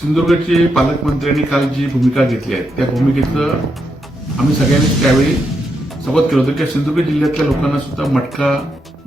सिंधुदुर्गचे पालकमंत्र्यांनी काल जी भूमिका घेतली आहे त्या भूमिकेचं आम्ही सगळ्यांनी त्यावेळी सोबत केलं होतं. की सिंधुदुर्ग जिल्ह्यातल्या लोकांना सुद्धा मटका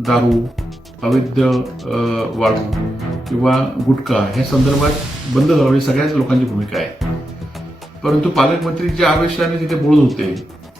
दारू अवैध वाळू किंवा गुटखा ह्या संदर्भात बंद करावी म्हणजे सगळ्याच लोकांची भूमिका आहे. परंतु पालकमंत्रीच्या आवेशाने तिथे बोलत होते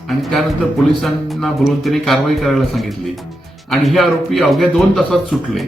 आणि त्यानंतर पोलिसांना बोलून त्यांनी कारवाई करायला सांगितली आणि हे आरोपी अवघ्या दोन तासात सुटले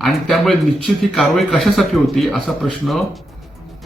आणि त्यामुळे निश्चित ही कारवाई कशासाठी होती असा प्रश्न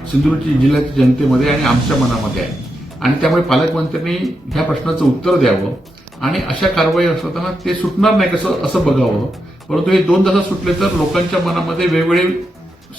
सिंधुदुर्ग जिल्ह्याच्या जनतेमध्ये आणि आमच्या मनामध्ये आहे. आणि त्यामुळे पालकमंत्र्यांनी ह्या प्रश्नाचं उत्तर द्यावं. आणि अशा कारवाई असताना ते सुटणार नाही कसं असं बघावं. परंतु हे दोन तासात सुटले तर लोकांच्या मनामध्ये वेगवेगळे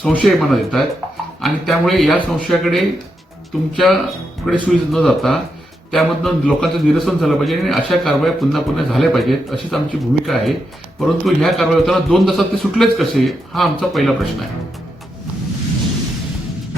संशय मनात येतात. आणि त्यामुळे या संशयाकडे तुमच्याकडे सुई न जाता त्यामधनं लोकांचं निरसन झालं पाहिजे आणि अशा कारवाया पुन्हा पुन्हा झाल्या पाहिजेत अशीच आमची भूमिका आहे. परंतु ह्या कारवाई होताना दोन तासात ते सुटलेच कसे हा आमचा पहिला प्रश्न आहे.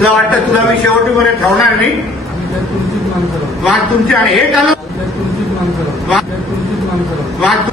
तुला वाटतं तुला मी शेवटीपर्यंत ठेवणार नाही. वाद तुमची आणि हे चालू. वाद. वाद